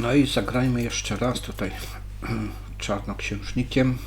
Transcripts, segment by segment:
No i zagrajmy jeszcze raz tutaj czarnoksiężnikiem.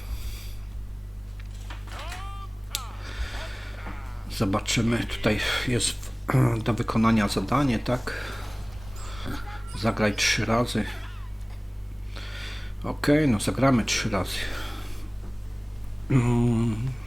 Zobaczymy, tutaj jest do wykonania zadanie, tak? Zagraj trzy razy. Ok, no zagramy trzy razy. Mm.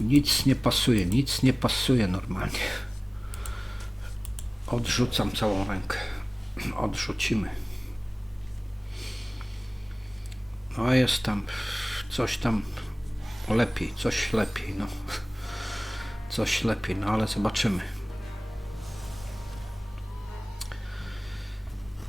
Nic nie pasuje, nic nie pasuje normalnie. Odrzucam całą rękę. Odrzucimy. No jest tam coś tam lepiej, coś lepiej, no. Coś lepiej, no ale zobaczymy.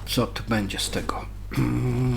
Co tu będzie z tego?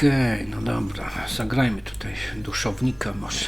Okej, no dobra. Zagrajmy tutaj duszownika może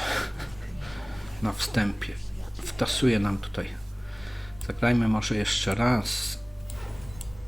na wstępie. Wtasuje nam tutaj. Zagrajmy może jeszcze raz.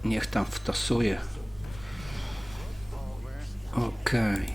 Niech tam wtasuje. Okej.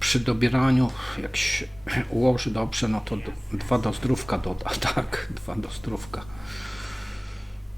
Przy dobieraniu, jak się ułoży dobrze, no to dwa do zdrówka doda. Tak, dwa do zdrówka.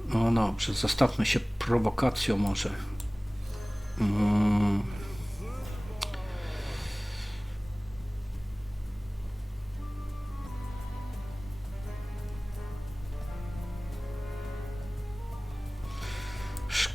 No dobrze, zostawmy się prowokacją może. Mm.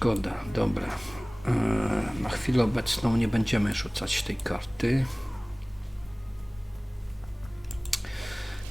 Szkoda, dobra. E, Na chwilę obecną nie będziemy rzucać tej karty.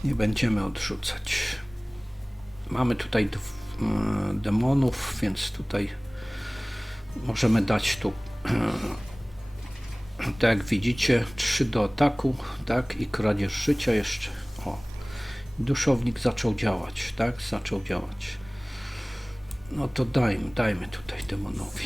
Nie będziemy odrzucać. Mamy tutaj e, demonów, więc tutaj możemy dać tu e, tak jak widzicie 3 do ataku, tak i kradzież życia jeszcze. O. Duszownik zaczął działać, tak? Zaczął działać. No to dajmy, dajmy tutaj demonowi.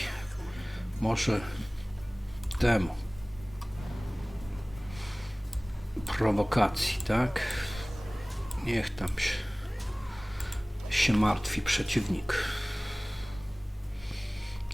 Może temu. Prowokacji, tak? Niech tam się, się martwi przeciwnik.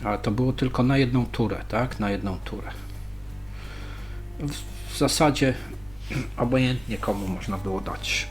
Ale to było tylko na jedną turę, tak? Na jedną turę. W, w zasadzie obojętnie komu można było dać.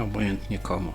Obojętnie komu.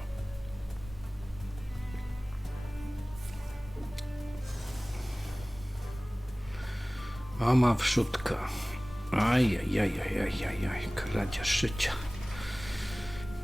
O, ma wrzutka. Ajajajajajajaj, kradzież życia.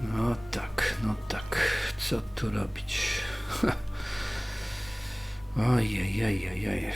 No tak, no tak. Co tu robić? Ojej,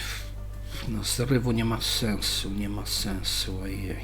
no zrywu nie ma sensu, nie ma sensu, ojej.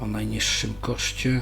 O najniższym koszcie.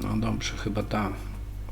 No dobrze, chyba da.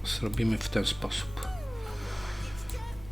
Zrobimy w ten sposób.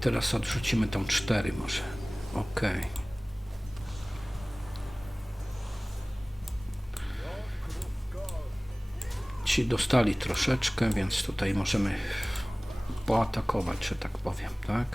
Teraz odrzucimy tą 4 może. Okej. Ci dostali troszeczkę, więc tutaj możemy poatakować, że tak powiem, tak?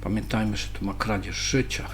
Pamiętajmy, że tu ma kradzież życia.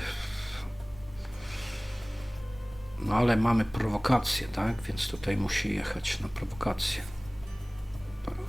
No ale mamy prowokację, tak? Więc tutaj musi jechać na prowokację.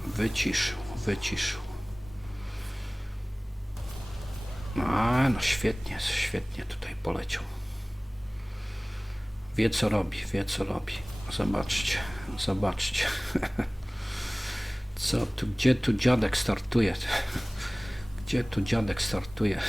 Wyciszył, wyciszył. A, no świetnie, świetnie tutaj poleciał. Wie co robi, wie co robi. Zobaczcie, zobaczcie. Co tu, gdzie tu dziadek startuje? Gdzie tu dziadek startuje?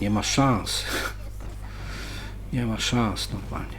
Nie ma szans. Nie ma szans normalnie.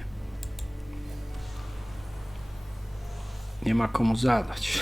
Nie ma komu zadać.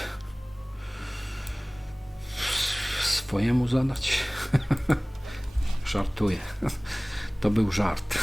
Swojemu zadać? Żartuję. To był żart.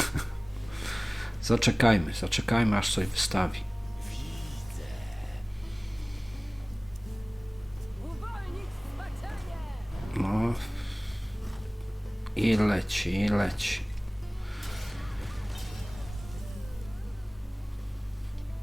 Zaczekajmy, zaczekajmy aż coś wystawi. No. I leci, i leci.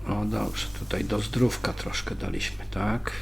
No dobrze, tutaj do zdrówka troszkę daliśmy, tak?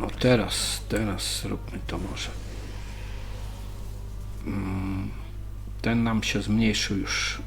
No teraz, teraz zróbmy to może. Mm, Ten nam się zmniejszył już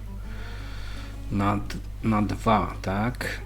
na, na dwa, tak?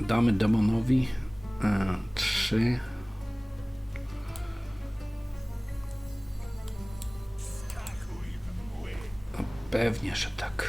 Damy demonowi e, trzy. Pewnie, że tak.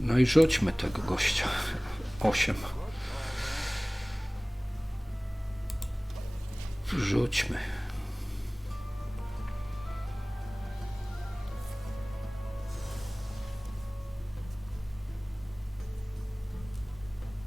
No i rzućmy tego gościa. Osiem. Rzućmy.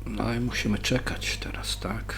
No i musimy czekać teraz, tak?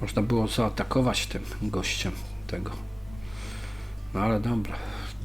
Można było zaatakować tym gościem tego. No ale dobra.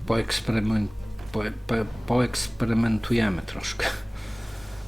Poeksperyment, po, po, poeksperymentujemy troszkę.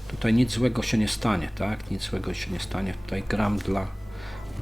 Tutaj nic złego się nie stanie, tak? Nic złego się nie stanie. Tutaj gram dla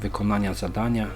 wykonania zadania,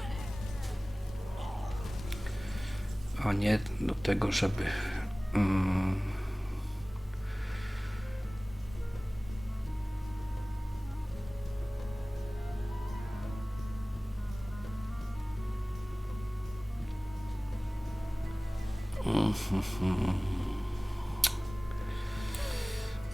a nie do tego, żeby. Mm,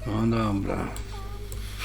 No dobra.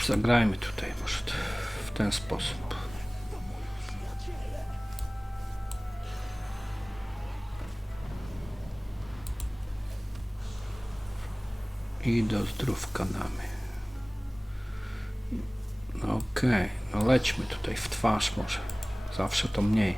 Zagrajmy tutaj może w ten sposób. I do zdrówka damy. No okej, no lećmy tutaj w twarz może. Zawsze to mniej.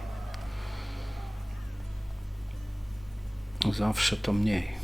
Zawsze to mniej.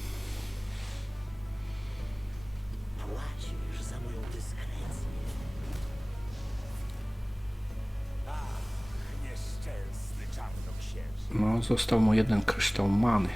No, został mu jeden kryształ many,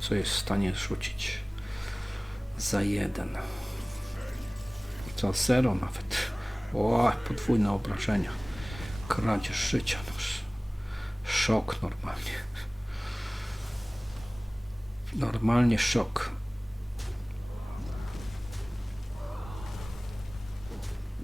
co jest w stanie rzucić za jeden. Za zero nawet. O, podwójne obrażenia. Kradzież życia. No, sz- szok normalnie. Normalnie szok.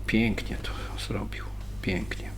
Pięknie to zrobił. Pięknie.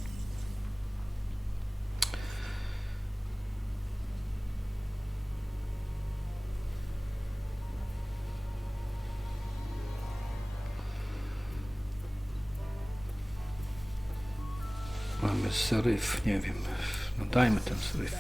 Zryw, nie wiem. No dajmy ten zryw.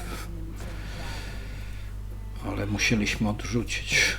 Ale musieliśmy odrzucić.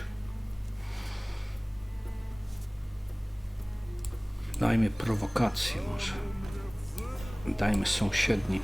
Dajmy prowokację może. Dajmy sąsiedni.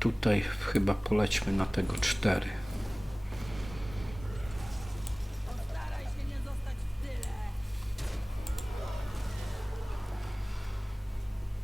Tutaj chyba polećmy na tego cztery.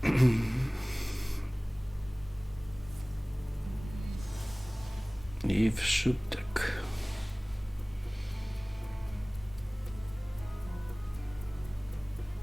I wrzutek.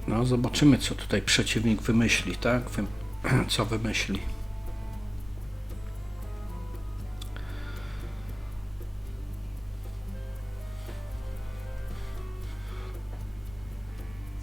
No, zobaczymy, co tutaj przeciwnik wymyśli, tak? Wy... Co wymyśli.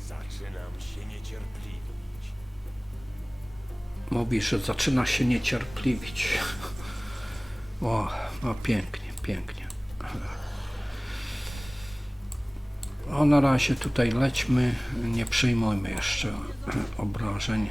Zaczynam się niecierpliwić. Mówi, że zaczyna się niecierpliwić. O, no pięknie, pięknie. O, na razie tutaj lećmy, nie przyjmujmy jeszcze obrażeń.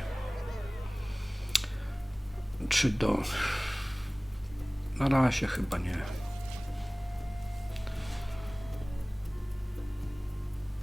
Czy do... Na razie chyba nie.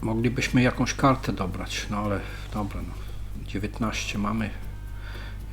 Moglibyśmy jakąś kartę dobrać, no ale dobra, no. 19 mamy.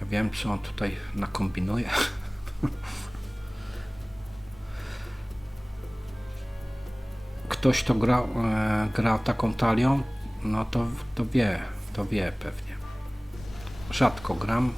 Ja wiem, co on tutaj nakombinuje. Ktoś, kto gra, e, gra taką talią, no to, to wie, to wie pewnie. Rzadko gram,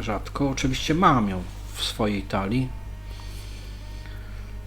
rzadko. Oczywiście mam ją w swojej talii.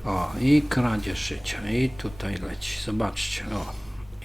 O, i kradzież życia. I tutaj leci. Zobaczcie, o.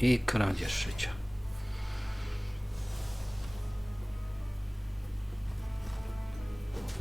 I kradzież życia.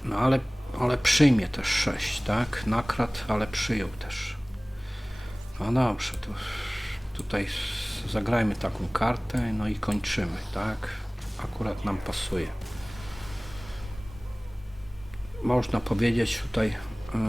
No ale, ale przyjmie też 6, tak? Nakradł, ale przyjął też. No dobrze, to tutaj zagrajmy taką kartę, no i kończymy, tak? Akurat nam pasuje. Można powiedzieć tutaj, yy,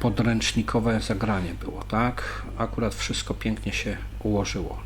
podręcznikowe zagranie było, tak? Akurat wszystko pięknie się ułożyło.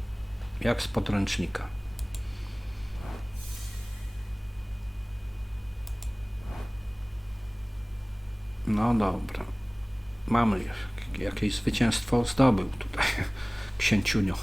Jak z podręcznika. No dobra. Mamy jakieś zwycięstwo zdobył tutaj księciunio.